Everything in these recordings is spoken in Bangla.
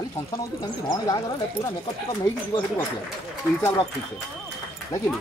ଖାଲି ଫଙ୍କସନ୍ ହେଉଛି କେମିତି ଭଉଣୀ ବାହାଘର ହେଲେ ପୁରା ମେକଅପ୍ ଫେକଅପ୍ ନେଇକି ଯିବ ସେଠି ବସିବା ହିସାବ ରଖିଛେ ଦେଖିଲୁ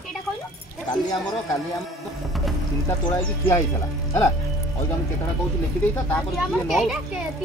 କାଲି ଆମର କାଲି ଆମ ତିନିଟା ତୋଳା ହେଇକି ଠିଆ ହେଇଥିଲା ହେଲା ଅଇକା ମୁଁ କେତେଟା କହୁଛି ଲେଖିଦେଇଥା ତାପରେ କିଏ ନ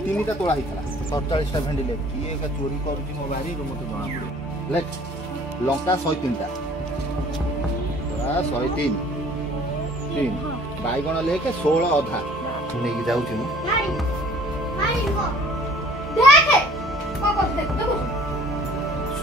ତିନିଟା ତୋଳା ହେଇଥିଲା ସଡ଼ଚାଳିଶଟା ଭେଣ୍ଡି ଲେଖ କିଏ ଏକା ଚୋରି କରୁଛି ମୋ ବାରିରୁ ମୋତେ ଜଣାପଡ଼ିବ ଲେଖ ଲଙ୍କା ଶହେ ତିନିଟା ଶହେ ତିନି ତିନି ବାଇଗଣ ଲେଖ ଷୋହଳ ଅଧା ନେଇକି ଯାଉଛି ମୁଁ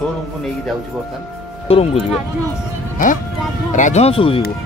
শোরুম কু নেই যাচ্ছি বর্তমান শোরুম কু যাব হ্যাঁ রাজহংস কু যাব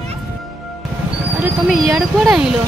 আরে তুমি ইয়াড় কুয়াড়ে আইলো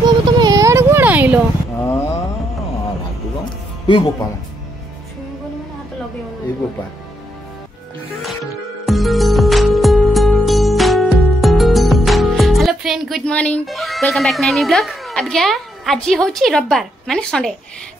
বাবু তুমি ইয়াড় কুয়াড়ে আইলো হ্যাঁ ভাগ্য কম তুই বোপা না এই বোপা hello friend good morning welcome back my new blog अब क्या আজি হচ্ছে রবিবার মানে সন্ডে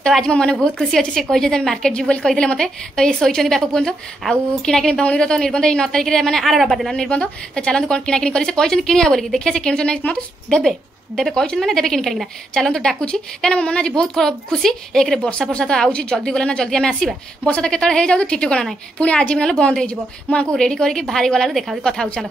তো আজ মো মনে বহুত খুশি অছে সে কে আমি মার্কেট যিব বলে কে মতো তো এই শোইছেন বাপ পুঞ্জ আউ কিনাকিনি ভৌণীর তো নির্বন্ধ এই ন তারিখে মানে আর রবিবার দিন নির্বন্ধ তো চালু কিনা কিনাকিনি করে সে কইছেন কিনিয়া বলি দেখে সে কিনুছেন মতো দেবে দেবে কিন্তু মানে দেবে কিনি কিনা চালু ডাকুছি কেন মো মনে আজ বহু খুশি একরে বর্ষা ফর্ষা তো আউছি জলদি গলা না জলদি আমি আসবা বর্ষা তো কেতবে হয়ে যাও ঠিক ঠিকনা নাই পুনি আজ নাহলে বন্ধ হয়ে যাব মু রেডি করি ভারি গলা দেখা কথা হও চাল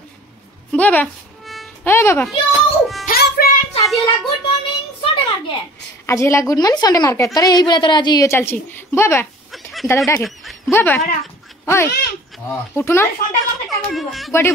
বাবা এ বাবা ଆଜି ହେଲା ଗୁଡ୍ ମର୍ଣ୍ଣିଂ ସଣ୍ଡେ ମାର୍କେଟ ତୋର ଏଇଭଳିଆ ତୋର ଆଜି ଇଏ ଚାଲିଛି ବୁଆବା ଦାଦା ଡାକେ ବୁଆବା ଓଏ ଉଠୁନ କୁଆଡ଼େ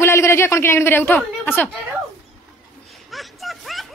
ବୁଲାବୁଲି କରିବା ଯିବା କ'ଣ କିଣାକିଣି କରିବା ଉଠ ଆସ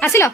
ଆସିଲ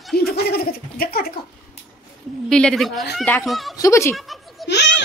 ବିଲାତି ଦେଖ ଡାକ ମୁଁ ଶୁଭୁଛି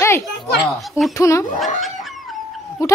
ଏଇ ଉଠୁନ ଉଠ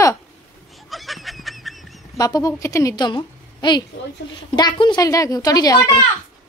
ବାପ ବୋଉ କେତେ ନିଦ ମୁଁ ଏଇ ଡାକୁନୁ ସାରି ଡାକ ଚଢ଼ି ଯାଆ ଉପରେ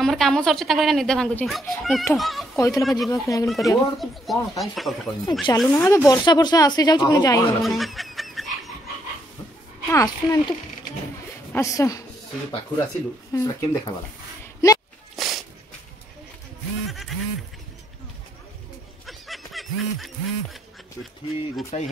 আমার কাম সরছে তাঙ্কর নিদ ভাঙ্গুছি উঠ কইতল বা জীবা কিনাকিনি করিয়া চালু না তো বর্ষা বর্ষা আসি যাচ্ছে পুনি যাই হব না হ্যাঁ আসুন আমি তো আস পাখুর কেম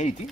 ହେଇଛି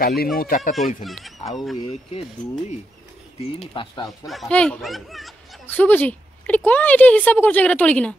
କାଲି ମୁଁ ଚାରିଟା ତୋଳିଥିଲି ଆଉ ଏକ ଦୁଇ ତିନି ପାଞ୍ଚଟା ଶୁଭୁଛି ଏଠି କ'ଣ ଏଠି ହିସାବ କରୁଛ ଏଗୁଡ଼ା ତୋଳିକିନା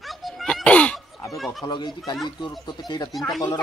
ଆବେ ଗଛ ଲଗେଇଛି କାଲି ତୋର ତତେ କେଇଟା ତିନିଟା କଲର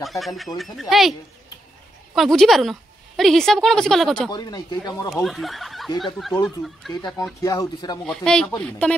ଚାଟା କାଲି ତୋଳିଥିଲି ଏଇ କ'ଣ ବୁଝିପାରୁନ ଏଠି ହିସାବ କ'ଣ ବସି କଲା କରୁଛ କରିବି ନାହିଁ କେଇଟା ମୋର ହଉଛି କେଇଟା ତୁ ତୋଳୁଛୁ କେଇଟା କ'ଣ ଖିଆ ହଉଛି ସେଟା ମୁଁ ଗଛ ହିସାବ କରିବି ତମେ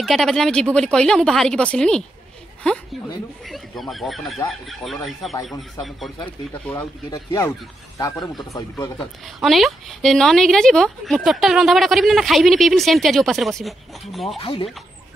ଏଗାରଟା ବାଜିଲେ ଆମେ ଯିବୁ ବୋଲି କହିଲ ମୁଁ ବାହାରିକି ବସିଲିନି ଜମା ଗପ ନା ଯା ଏଠି କଲରା ହିସାବ ବାଇଗଣ ହିସାବ ମୁଁ କରିସାରେ କେଇଟା ତୋଳା ହେଉଛି କେଇଟା ଖିଆ ହେଉଛି ତାପରେ ମୁଁ ତୋତେ କହିବି ତୋ କଥା ଅନେଇଲ ଯଦି ନ ନେଇକିନା ଯିବ ମୁଁ ଟୋଟାଲ ରନ୍ଧାବଢ଼ା କରିବିନି ନା ଖାଇବିନି ପିଇବିନି ସେମିତି ଆଜି ଉପାସରେ ବସିବି ତୁ ନ ଖାଇଲେ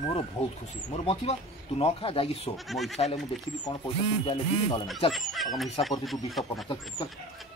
ମୋର ବହୁତ ଖୁସି ମୋର ବଞ୍ଚିବା ତୁ ନ ଖା ଯାଇକି ଶୋ ମୋ ଇଚ୍ଛା ହେଲେ ମୁଁ ଦେଖିବି କ'ଣ ପଇସା ସୁବିଧା ହେଲେ ଯିବି ନହେଲେ ନାହିଁ ଚାଲ ମୁଁ ହିସାବ କରୁଛି ତୁ ବିଶ୍ୱାସ କରନା ଚାଲ ଚାଲ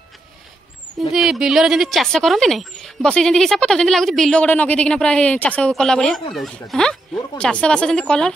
ଯେମିତି ବିଲରେ ଯେମିତି ଚାଷ କରନ୍ତି ନାହିଁ ବସିକି ଯେମିତି ହିସାବ କରିଥାଉ ଯେମିତି ଲାଗୁଛି ବିଲ ଗୋଟେ ନଗେଇ ଦେଇକିନା ପୁରା ଚାଷ କଲା ଭଳିଆ ହଁ ଚାଷବାସ ଯେମିତି କଲା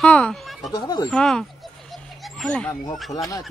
ହଁ ହଁ ହେଲା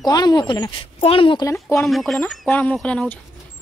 କ'ଣ ମୁହଁ ଖୋଲେ ନା କ'ଣ ମୁହଁ ଖୋଲେ ନା କ'ଣ ମୁହଁ ଖୋଲେ ନା କ'ଣ ମୁହଁ ଖୋଲେ ନା ହଉଛ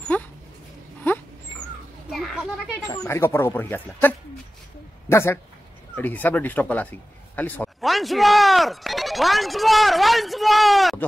ହଁ ହଁ ଭାରି ଗପର ଗପର ହେଇକି ଆସିଲା ଚାଲ ନା ସାର୍ ଏଠି ହିସାବରେ ଡିଷ୍ଟର୍ବ କଲା ଆସିକି ଖାଲି ସଜ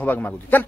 ହବାକୁ ମାଗୁଛି ଚାଲ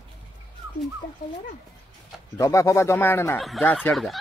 ডবা ফবা জমা আনে না যা সিয়াড় যা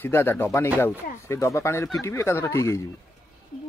সিধা যা ডবা নেই যাচ্ছে সে ডবা পানিরে ফিটিবি একাথরে ঠিক হয়ে যাবে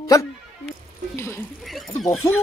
চল বসুন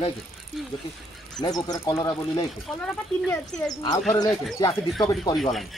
নাইকি দেখি লেখ উপরে কলরা বলি লেখ আউ থরে লেখ সে আসি বিক পেটি করিগলানি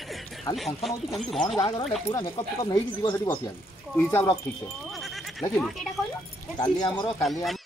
খালি ফংশন হচ্ছে কেমতি ভণি বাহাঘর পুরা মেকআপ ফেকআপ নেইকি যাব সেটি বসিয়া তুই হিসাব রখ ঠিকছে লেখিলু কালি আমার কালি আমার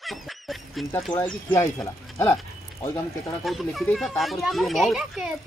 তিনটা তোলা হয়েকি ঠিয়া হয়েছিল হ্যাঁ ଅଇଗା ମୁଁ କେତେଟା କହୁଛି ଲେଖି ଦେଇଥା ତାପରେ କିଏ ନ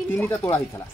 ତିନିଟା ତୋଳା ହେଇଥିଲା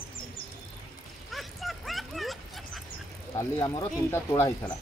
କାଲି ଆମର ତିନିଟା ତୋଳା ହେଇଥିଲା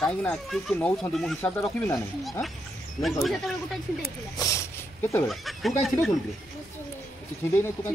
କାହିଁକି ନା କିଏ କିଏ ନେଉଛନ୍ତି ମୁଁ ହିସାବଟା ରଖିବି ନା ନାହିଁ କେତେବେଳେ ତୁ କାହିଁ ଛିଡ଼େଇ ଖେଳୁଛୁ କିଛି ଛିଣ୍ଡେଇ ନାହିଁ ତୁ କାହିଁ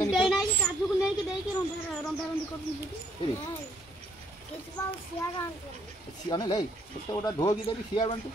ସିଆଡ଼େ ଲେ ଗୋଟେ ଗୋଟେ ଢୋକି ଦେବି ସିଆଡ଼େ ତୁ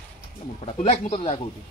ମୁଣ୍ଡଟା ତୁ ଲାଇକ୍ ମୁଁ ତୋତେ ଯାହା କହୁଛି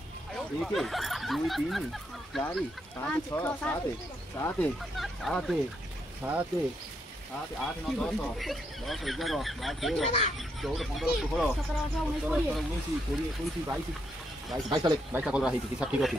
ଏକ ଦୁଇ ତିନି चारि पाँच छ सात सात सात सात सात आठ नौ दस दस एगार बारह तेरह चौदह पंद्रह षोहल उन्नीस कोड़े एक बैश बैश बैश कल रही हिसाब ठीक अच्छी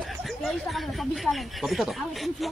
चबिशटा तो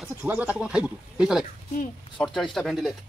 अच्छा छुआ गुला कौन खाइबू तू तेईस लेख भेडिले भेंडी लेख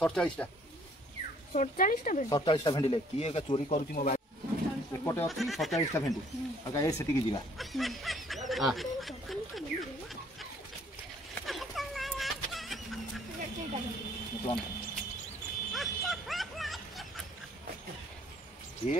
सड़चाशटा किए चोरी करुच्ची मोबाइल एपटे अच्छी सड़चाशटा भेंडी आगे से जी à.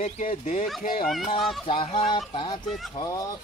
একে দেখে অন্না চাহা পাঁচ ছ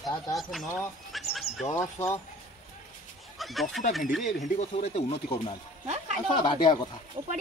সাত আট ন দশ দশটা ভেন্ডি রে ভেন্ডি গছ গুলো এতে উন্নতি করু না সারা হ্যাঁ, বাডিয়া কথা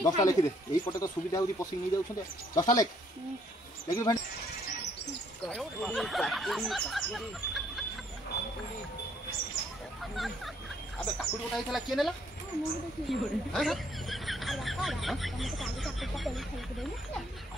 দশটা লেখিদে এই পটে তো সুবিধা হচ্ছে পশি নিয়ে যাচ্ছেন দশটা লেখ লেখিদে ভেন্ডি আবে কাকুড়ি ওটা হইছিলা কে নেলা হ্যাঁ, হ্যাঁ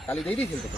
কালি দেই দিছিল তো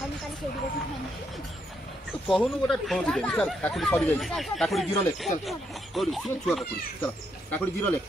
তো কহনু গোটা ঠোঁ দিবে চল কাকুড়ি সরি যাই কাকুড়ি জিরো লেখ চল তো ঋষি ছুয়া কাকুড়ি চল কাকুড়ি জিরো লেখ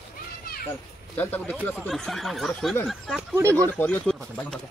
চল চল তাকে দেখিবা সে তো ঋষি কোন ঘরে শোইলানি কাকুড়ি গোটা পরিও চোর ভাই ভাই জড়া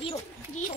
জিরো জিরো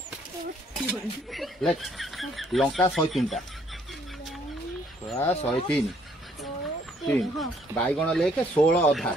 লেখ লঙ্কা 6 তিনটা ଶହେ ତିନି ତିନି ବାଇଗଣ ଲେଖେ ଷୋହଳ ଅଧା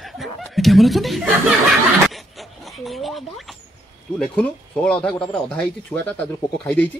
ତୁ ଲେଖୁନୁ ଷୋହଳ ଅଧା ଗୋଟା ପରେ ଅଧା ହେଇଛି ଛୁଆଟା ତା ଦେହରୁ ପୋକ ଖାଇଦେଇଛି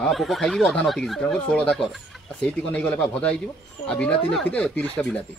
ହଁ ପୋକ ଖାଇକି ବି ଅଧା ନତିକିଛି ତେଣୁକରି ଷୋହଳ ଅଧା କର ଆଉ ସେଇଟିକ ନେଇଗଲେ ପା ଭଜା ହେଇଯିବ ଆଉ ବିଲାତି ଲେଖିଦେ ତିରିଶଟା ବିଲାତି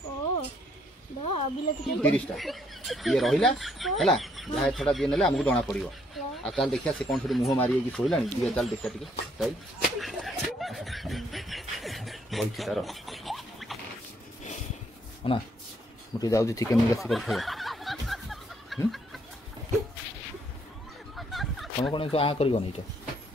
ତିରିଶଟା ଇଏ ରହିଲା ହେଲା ଯାହା ଏଥରଟା ଯିଏ ନେଲେ ଆମକୁ ଜଣା ପଡ଼ିବ ଆଉ ତାହେଲେ ଦେଖିବା ସେ କ'ଣ ସେଠି ମୁହଁ ମାରି ହେଇକି ଶୋଇଲାଣି ଟିକେ ତାହେଲେ ଦେଖିବା ଟିକେ বলছি তারও না মোটি দাউদি থেকে নিয়ে গেছে করে খাবে ତମେ କ'ଣ ଏଇଠୁ ଆଁ କରିବନି ଏଇଟା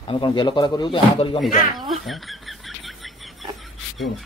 ଆମେ କ'ଣ ଗେଲ କରା କରିବୁ ଯେ ଆଁ କରିବନି ଏଇଟା ଶୁଣୁ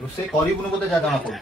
ରୋଷେଇ କରିବୁନି ବୋଧେ ଯାହା ଜଣା ପଡ଼ୁଛି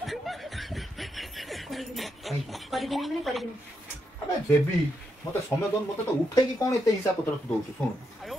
ଆବେ ଦେବି ମୋତେ ସମୟ ମୋତେ ତ ଉଠେଇକି କ'ଣ ଏତେ ହିସାବ ପତ୍ର ତୁ ଦେଉଛୁ ଶୁଣୁ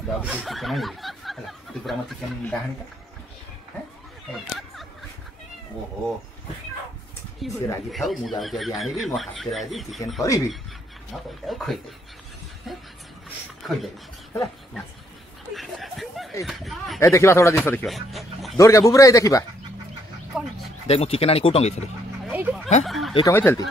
ଯାହା ଚିକେନ୍ ଆଣିବି कुकुर आम चिकेन डाणीटा ओहो सी रागि था मुझे आज आने मो हाथ से चिकेन करी तो खोदे ए देखा थोड़ा जिस देख दौड़ गया बुबरा देखा देख मुझ चिकेन आँ टी हाँ ये टंगे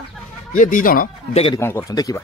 ये दीज देखे कौन कर देखा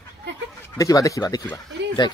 देखा देखा देखा देख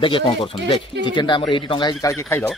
দেখে କ'ଣ କରୁଛନ୍ତି ଦେଖ ଚିକେନଟା ଆମର ଏଇଠି ଟଙ୍ଗା ହେଇଛି କାଳେ ଖାଇଦେବ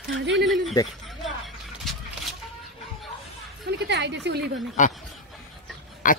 ଦେଖ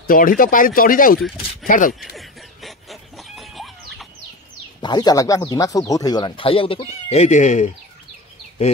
ଚଢ଼ି ତ ପାରି ଚଢ଼ି ଯାଉଛୁ ଛାଡ଼ି ଦେଉ ଭାରି ଚାଲାକ ଆମ ଦିମାଗ ସବୁ ବହୁତ ହେଇଗଲାଣି ଖାଇବାକୁ ଦେଖୁ ଏଇଠି ଏ ଏ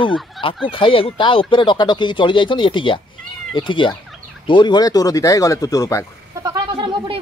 ବୁବୁ ଆକୁ ଖାଇବାକୁ ତା ଉପରେ ଡକା ଡକେଇକି ଚଢ଼ି ଯାଇଛନ୍ତି ଏଠିକିଆ ଏଠିକିଆ ତୋରି ଭଳିଆ ତୋର ଦୁଇଟା ଗଲେ ତୋ ଚୋର ପାଖକୁ ଦେଖ କେମିତି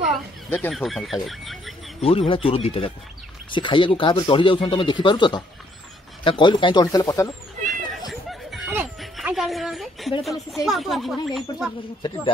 ଖାଉଛନ୍ତି ଖାଇବାକୁ ତୋରି ଭଳିଆ ଚୋର ଦୁଇଟା ଯାକ ସେ ଖାଇବାକୁ କାହା ଉପରେ ଚଢ଼ି ଯାଉଛନ୍ତି ତୁମେ ଦେଖିପାରୁଛ ତ ତାଙ୍କୁ କହିଲୁ କାହିଁ ଚଢ଼ିଥିଲେ ପଚାରିଲୁ ସେଠି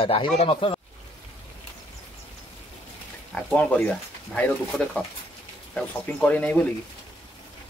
ଆଉ କ'ଣ କରିବା ଭାଇର ଦୁଃଖ ଦେଖ ତାକୁ ସପିଂ କରେଇ ନାହିଁ ବୋଲିକି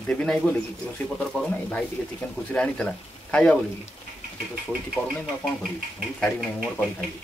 ଦେବି ନାହିଁ ବୋଲିକି ରୋଷେଇ ପତ୍ର କରୁନାହିଁ ଭାଇ ଟିକେ ଚିକେନ୍ ଖୁସିରେ ଆଣିଥିଲା ଖାଇବା ବୋଲିକି ତ ଶୋଇଛି କରୁନାହିଁ ମୁଁ ଆଉ କ'ଣ କରିବି ମୁଁ ବି ଛାଡ଼ିବି ନାହିଁ ମୁଁ ମୋର କରି ଖାଇବି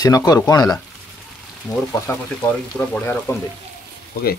ସେ ନକରୁ କ'ଣ ହେଲା ମୋର କଷାକଷି କରିକି ପୁରା ବଢ଼ିଆ ରକମରେ ଓକେ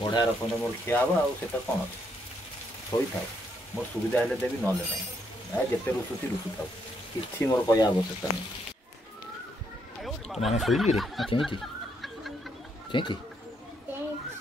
ବଢ଼ିଆ ରକମରେ ମୋର ଖିଆ ହେବ ଆଉ ସେଟା କ'ଣ ଶୋଇଥାଉ ମୋର ସୁବିଧା ହେଲେ ଦେବି ନହେଲେ ନାହିଁ ଏ ଯେତେ ରୁଷୁଛି ରୁଷୁଥାଉ କିଛି ମୋର କହିବା ଆବଶ୍ୟକତା ନାହିଁ ମାନେ ଶୋଇଲିରେ କେମିତି କେମିତି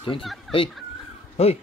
କେମିତି ହେଇ ହେଇ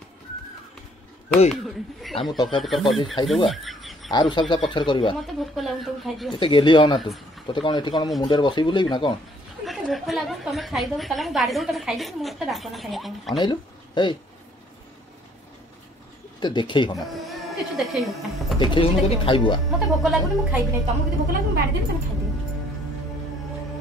ହେଇ ଆମ ଟଙ୍କା ପତ୍ର କରିଦେଇ ଖାଇଦେବା ଆଉ ରୁଷା ରୁଷା ପଛରେ କରିବା ଏତେ ଗେଲି ହେଉନା ତୁ ତତେ କ'ଣ ଏଠି କ'ଣ ମୁଁ ମୁଣ୍ଡରେ ବସେଇ ବୁଲେଇବି ନା କ'ଣ ଭୋକ ଲାଗୁ ତମେ ଖାଇଦେବ ତାହେଲେ ମୁଁ ଗାଡ଼ି ଦେବୁ ତମେ ଖାଇଦେବି ମୁଁ ମୋତେ ଡାକ ନା ଖାଇବା ପାଇଁ ଅନେଇଲୁ ହେଇ ତେ ଦେଖେଇ ହନା কিছু দেখেই হনা দেখেই হনা যদি খাইବୁ আ ମୋତେ ଭୋକ ଲାଗୁନି ମୁଁ ଖାଇବି ନାହିଁ ତମକୁ ଯଦି ଭୋକ ଲାଗୁନି ବାଡ଼ି ଦେବି ତମେ ଖାଇଦେବି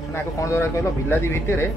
ମାନେ ଆଗ କ'ଣ ଦରକାର କହିଲ ବିଲାତି ଭିତରେ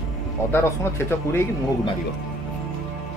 ଅଦା ରସୁଣ ଛେଚ ପୁରେଇକି ମୁହଁକୁ ମାରିବ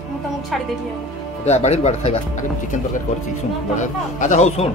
ମୁଁ ତମକୁ ଛାଡ଼ି ଦେବି ଆଉ বাড়ির বাড়ি খাইবা আগে মু চিকেন তরকারি করছি শুন আচ্ছা হো শুন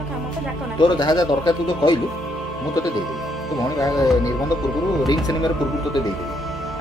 তোর যা যা দরকার তু তো কইলু মু তোতে দেই দেবি ତୁ ଭଉଣୀ ବାହା ନିର୍ବନ୍ଧ ପୂର୍ବରୁ ରିଙ୍ଗ ସିନେମାରେ ପୂର୍ବରୁ ତୋତେ ଦେଇଦେବି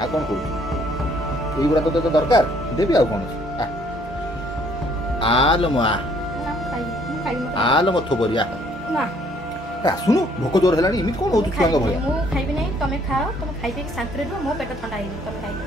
ଆଉ କ'ଣ କହୁଛୁ ଏଇଗୁଡ଼ା ତ ତୋତେ ଦରକାର ଦେବି ଆଉ କ'ଣ ଆଲୋ ମୋ ଆଲୋ ମୋ ଥୋବରି ଆ ଆସୁନୁ ଭୋକ ଜୋର ହେଲାଣି ଏମିତି କ'ଣ ହେଉଛି ଛୁଆଙ୍କ ଭଳିଆ ମୁଁ ଖାଇବି ନାହିଁ ତମେ ଖାଅ ତମେ ଖାଇ ପିଇକି ଶାନ୍ତିରେ ରୁହ ମୋ ପେଟ ଥଣ୍ଡା ହେଇଯିବ ତମେ ଖାଇବ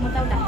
ମୁଁ ତାକୁ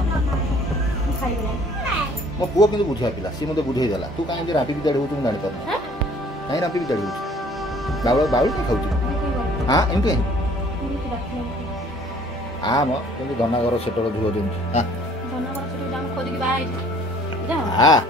ମୋ ପୁଅ କିନ୍ତୁ ବୁଝିବା ପିଲା ସିଏ ମୋତେ ବୁଝେଇ ଦେଲା ତୁ କାହିଁକି ରାମ୍ପିକି ବିଦାଡ଼ି ହଉଛୁ ମୁଁ ଜାଣିପାରୁନି କାହିଁକି ରାମ୍ପିକି ବିଦାଡ଼ି ହଉଛୁ ବାଉଳ ବାଉଳ କାହିଁ ଖାଉଛୁ হ্যাঁ এমপি হ্যাঁ ধনাগর সেটর ঝুল দিনছি হ্যাঁ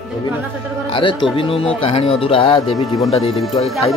আরে তবি নু মো কাহিনী অধুরা দেবী জীবনটা দিয়ে দেবি তো আগে খাই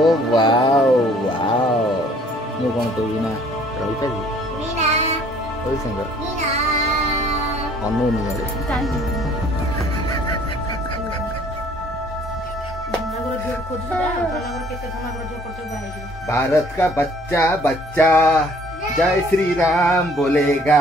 ও ওয়াও ওয়াও মো কোন তোবি না রহি পারি ওই সঙ্গে নিয়ে भारत का बच्चा बच्चा जय श्री राम बोलेगा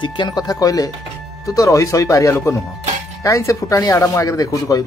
चिकेन कथा कहले तू तो रही सही पारिया लोक नुह कहीं से फुटाणी आड़ा आगे देखु कहलु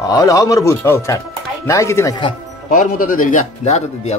हाँ हाँ मोर भूत हाँ छाड़ ना कि ना खा हर मुझे देवी जा, जा तो दिया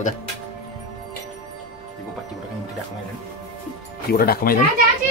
କି ଗୋଟେ ଡାକ ମାଇଲାଣି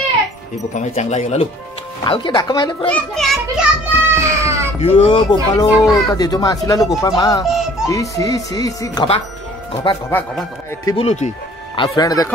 ଏ ବୋପା ମାଇ ଚାଙ୍ଗଲା ହେଇଗଲା ଲୋ ଆଉ କିଏ ଡାକ ମାଇଲେ ପୁରା ଇଏ ବୋପା ଲୋ ତା ଜେଜେମା ଆସିଲା ଲୋ ବୋପା ମା ଇ ସି ସି ସି ଘବା ଘବା ଘବା ଘବା ଘବା ଏଠି ବୁଲୁଛି ଆଉ ଫ୍ରେଣ୍ଡ ଦେଖ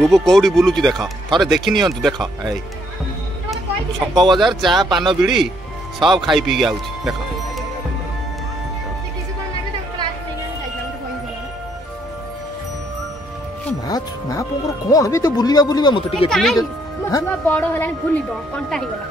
ବୁବୁ କୋଉଠି ବୁଲୁଛି ଦେଖ ଥରେ ଦେଖି ନିଅନ୍ତୁ ଦେଖ ଏଇ ଛକ ବଜାର ଚା ପାନ ବିଡ଼ି ସବ ଖାଇ ପିଇକି ଆଉଛି ଦେଖ କ'ଣ ବି ତ ବୁଲିବା ବୁଲିବା ମତେ ଟିକେ ବଡ଼ ହେଲା ବୁଲିବ କଣ୍ଟା ହେଇଗଲା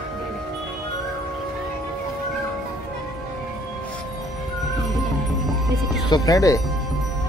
ଫ୍ରେଣ୍ଡ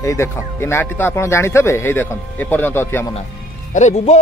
ଏଇ ଦେଖ ଏ ନାଁଟି ତ ଆପଣ ଜାଣିଥିବେ ହେଇ ଦେଖନ୍ତୁ ଏପର୍ଯ୍ୟନ୍ତ ଅଛି ଆମ ନାଁ ଆରେ ବୁବୋ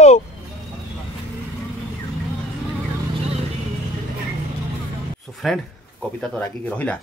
ସୋ ଫ୍ରେଣ୍ଡ কবিতা তো রাখিকি রহিলা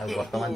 আর বর্তমান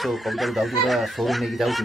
সো কবিতা যাচ্ছি পুরা শোরুম নেই যাচ্ছি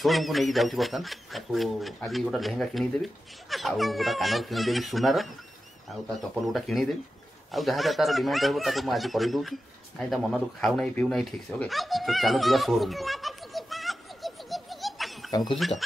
শোরুম কু নেই যাচ্ছি বর্তমান তাকে আজ গোটা লেহেঙ্গা কিনিদেবি আোটা কানর কিনিদেবি সোনার ଆଉ ତା ଚପଲ ଗୋଟା କିଣିଦେବି ଆଉ ଯାହା ଯାହା ତାର ଡିମାଣ୍ଡ ରହିବ ତାକୁ ମୁଁ ଆଜି କରିଦେଉଛି କାହିଁକି ତା ମନ ଦୁଃଖ ଖାଉ ନାହିଁ ପିଉ ନାହିଁ ଠିକ୍ସେ ଓକେ ତ ଚାଲ ଯିବା ସୋରୁମ୍କୁ તમે ખુશ છો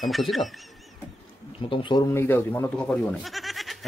તમે ખુશ છો હું તમે શોરૂમ નહીં જાઉં મને તો ખબર નહીં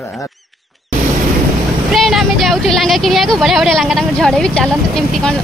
હા ફ્રેન્ડ અમે যাচ্ছি লাঙ্গা কিনিবাকু বড়িয়া বড়িয়া লাঙ্গা তাঙ্কর ঝড়াইবি চালন্তু কেমতি কোন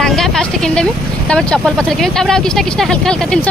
লাঙ্গা ফার্স্ট কিনিদেবি তারপর চপল পছরে কিনিবি তারপর আর কিছুটা কিছুটা হালকা হালকা জিনিস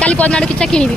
কালি পদিন আড়ু কিছুটা কিনিবি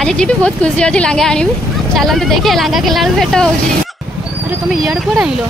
আজ যাবি বহুত খুশি অছি লাঙ্গা আনিবি চালন্তু দেখে লাঙ্গা কিনলা বেলা ভেট হচ্ছে আরে তুমি ইয়াড় কুয়াড়ে আইল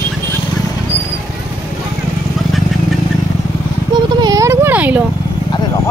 বাবু তুমি ইয়াড় কুয়াড়ে আইল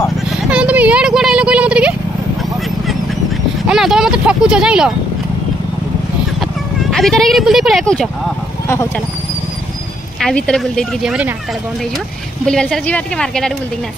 ଆଜ୍ଞା ତୁମେ ଇଆଡ଼େ କୁଆଡ଼େ ଆଣିଲ କହିଲ ମୋତେ ଟିକେ ହଁ ନା ତୁମେ ମୋତେ ଠକୁଛ ଜାଣିଲ ଆ ଭିତରେ ହେଇକିରି ବୁଲି ପଳେଇ କହୁଛ ହଉ ଚାଲ ଆ ଭିତରେ ବୁଲି ଦେଇକି ଯିବା ମାନେ ନାସ୍ତା ବନ୍ଦ ହେଇଯିବ ବୁଲିବାଲି ସାରା ଯିବା ଟିକେ ମାର୍କେଟ ଆଡ଼େ ବୁଲି ନା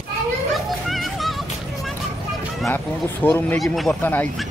ମା ପୁଅଙ୍କୁ ସୋରୁମ୍ ନେଇକି ମୁଁ ବର୍ତ୍ତମାନ ଆଇଛି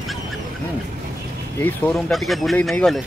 ଏଇ ସୋରୁମ୍ଟା ଟିକେ ବୁଲେଇ ନେଇଗଲେ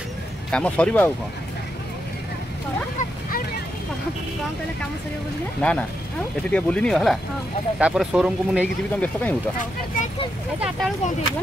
କାମ ସରିବ ଆଉ କ'ଣ ନା ନା ଏଠି ଟିକେ ବୁଲି ନିଅ ହେଲା ତାପରେ ସୋରୁମକୁ ମୁଁ ନେଇକି ଯିବି ତମେ ବ୍ୟସ୍ତ କାଇଁ ହୁତ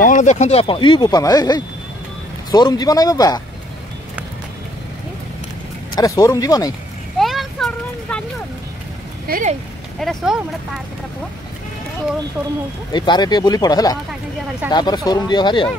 କ'ଣ ଦେଖନ୍ତୁ ଆପଣ ଇ ବୋପା ମା ଏ ସୋରୁମ୍ ଯିବ ନାହିଁ ବାପା ଆରେ ସୋରୁମ୍ ଯିବ ନାହିଁ ଏଇ ପାରେ ଟିକେ ବୁଲି ପଡ଼ ହେଲା ତାପରେ ସୋରୁମ୍ ଯିବ ଭାରି ଆଉ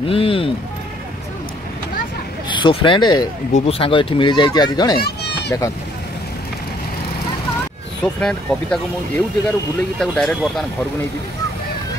ହୁଁ সো ফ্রেন্ড বুবু সাঙ্গ এটি মিলি যাই আজ জনে দেখুন ସୋ ଫ୍ରେଣ୍ଡ କବିତାକୁ ମୁଁ ଏଉ ଜାଗାରୁ ବୁଲେଇକି ତାକୁ ଡାଇରେକ୍ଟ ବର୍ତ୍ତମାନ ଘରକୁ ନେଇଯିବି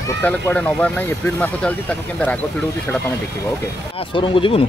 ଟୋଟାଲ କୁଆଡ଼େ ନେବାର ନାହିଁ ଏପ୍ରିଲ ମାସ ଚାଲିଛି ତାକୁ କେମିତି ରାଗ ଚିଡ଼ଉଛି ସେଇଟା ତମେ ଦେଖିବ ଓକେ ସୋରୁମ୍କୁ ଯିବୁନୁ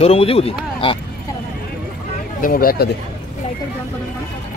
ସୋରୁମ୍କୁ ଯିବୁ କି ଦେ ମୋ ବ୍ୟାଗ୍ଟା ଦେ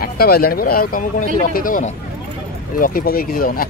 ଆଠଟା ବାଜିଲାଣି ପରା ଆଉ ତୁମକୁ କ'ଣ ଏଠି ରଖିଦେବ ନା ରଖି ପକେଇ କିଛି ଦେବ ନା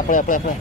ଆପଣ ଆପଣ ଆପଣ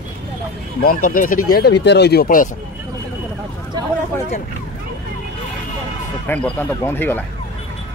ବନ୍ଦ କରିଦେବେ ସେଠି ଗେଟ୍ ଭିତରେ ରହିଯିବ ପଳେଇ ଆସ ଫ୍ରେଣ୍ଡ ବର୍ତ୍ତମାନ ତ ବନ୍ଦ ହେଇଗଲା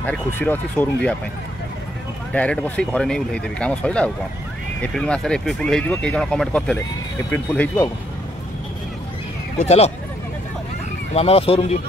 ଭାରି ଖୁସିରେ ଅଛି ସୋରୁମ୍ ଯିବା ପାଇଁ ডাইরেক্ট বসি ঘরে নেই ওহ্লাই দেবি কাম সরিলা আউ কোণ এপ্রিল মাসের এপ্রিল ফুল হয়েযিব কেই জন কমেন্ট করলে এপ্রিল ফুল হয়েযিব আউ কো চাল মামা শোরুম যাব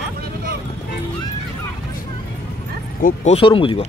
কেউ শোরুম যাব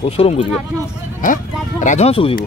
কেউ শোরুম যাব হ্যাঁ রাজহংসকে যাব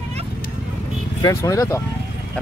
ফ্রেন্ড শুনিলে তো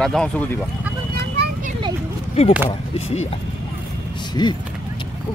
রাজহংসকে যাব বোপা সি সি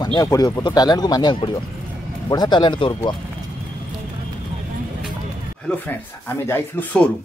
মানিବାକୁ ପଡ଼ିବ ତୋ ଟ୍ୟାଲେଣ୍ଟକୁ ମାନିବାକୁ ପଡ଼ିବ ବଢ଼ିଆ ଟ୍ୟାଲେଣ୍ଟ ତୋର ପୁଅ হ্যালো ফ্রেন্ডস আমি যাইছিলু শোরুম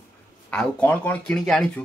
আউ কোণ কোণ কিনিকি আনিছু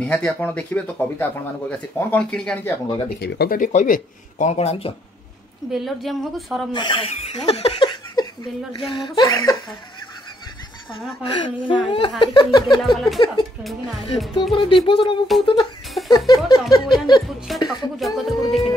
নিহাতি আপনার দেখবে তো কবিতা আপনার কাছে কোণ কোণ কিনিকি আনিছে আপনার দেখবে কবিতা টিকে কইবে কোণ কোণ আনিছ বেলর জ্যাম হোক সরম না থাকে বেলর জ্যাম হোক সরম না থাকে কোণ কোণ কিনিকি না আনিছে ভারি কিনিকি দেলা वाला তো কিনিকি না আনিছে তো পুরো ডিপোস রব কইতো না তো তমু বলে নিকুছিয়া তকু জগত করে দেখিলো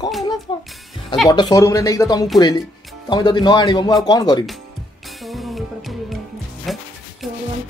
কোণ হলা আর বড় শোরুম রে নেই তো তমু পুরেলি তুমি যদি ন আনিব মু আর কোণ করিবি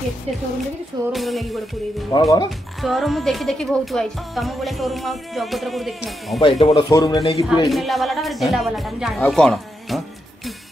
ଏତେ ସୋରୁମ୍ ଦେଖିଛି ସୋରୁମ୍ରୁ ନେଇକି ଗୋଟେ ପୁରେଇ ଦେବି କ'ଣ କ'ଣ ସୋରୁମ୍ ଦେଖି ଦେଖି ବହୁତ ୱାଇଜ୍ ତମ ଭଳିଆ ସୋରୁମ୍ ଆଉ ଜଗତରେ କୋଉଠି ଦେଖିନଥିଲି ହଁ ବା ଏତେ ବଡ଼ ସୋରୁମ୍ରେ ନେଇକି ପୁରେଇ ଦେଲା ବାଲାଟା ଭାରି ଦେଲା ବାଲାଟା ମୁଁ ଜାଣିଛି ଆଉ କ'ଣ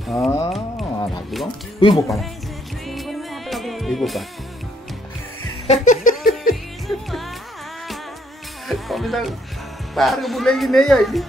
ହଁ ହଁ କ'ଣ ତୁଇ ବୋପା ଏଇ ବୋପା କବିତା ପାର୍କ ବୁଲେଇକି ନେଇ ଆଇଲି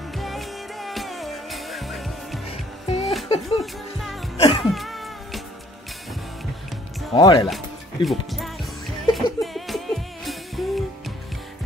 ହେଲା Ibu.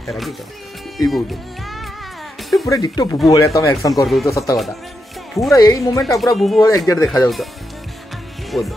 Cara gitu. Ibu tuh. ସେ ପୁରା ଡିଟୋ ବୁବୁ ଭଳିଆ ତମେ ଆକ୍ସନ୍ କରିଦେଉଛ ସତ କଥା ପୁରା ଏଇ ମୁମେଣ୍ଟଟା ପୁରା ବୁବୁ ଭଳିଆ ଏକ୍ଜାକ୍ଟ ଦେଖାଯାଉଛ ବୋଲ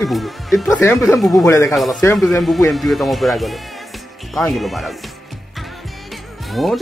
ଏ ବୁବୁ ଏ ପୁରା ସେମ୍ ଟୁ ସେମ୍ ବୁବୁ ଭଳିଆ ଦେଖାଗଲା ସେମ୍ ଟୁ ସେମ୍ ବୁବୁ ଏମିତି ହୁଏ ତମ ଉପରେ ଗଲେ କାହିଁ ଗଲ ମାରା ମୁଁ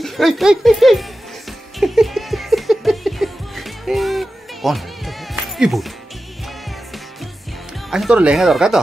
କ'ଣ ଏ ବୁବୁ ଆଚ୍ଛା ତୋର ଲେହେଙ୍ଗା ଦରକାର ତ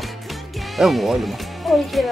এ বলমা ଏପ୍ରିଲ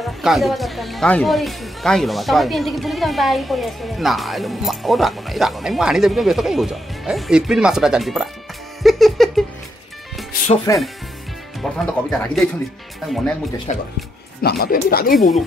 ମାସଟା ଚାଲିଛି ପରା ସୋ ଫ୍ରେଣ୍ଡ ବର୍ତ୍ତମାନ ତ କବିତା ରାଗି ଯାଇଛନ୍ତି ତାକୁ ମନେଇବାକୁ ମୁଁ ଚେଷ୍ଟା କରେ ମାମା ତୁ ଏମିତି ରାଗି ବୋଲୁ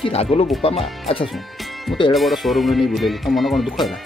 କି ରାଗଲୁ ବୋପା ମା ଆଚ୍ଛା ଶୁଣ ମୁଁ ତ ଏଡ଼େ ବଡ଼ ସୋରୁମ୍ରେ ନେଇ ବୁଲେଇଲି ତମ ମନ କ'ଣ ଦୁଃଖ ହେଲା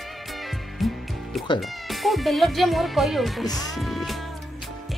ଦୁଃଖ ହେଲା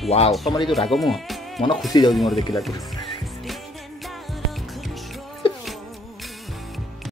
ୱାଓ ତମର ଏ ଯେଉଁ ରାଗ ମୁହଁ Bueno, justo ya vimos de que la cruz.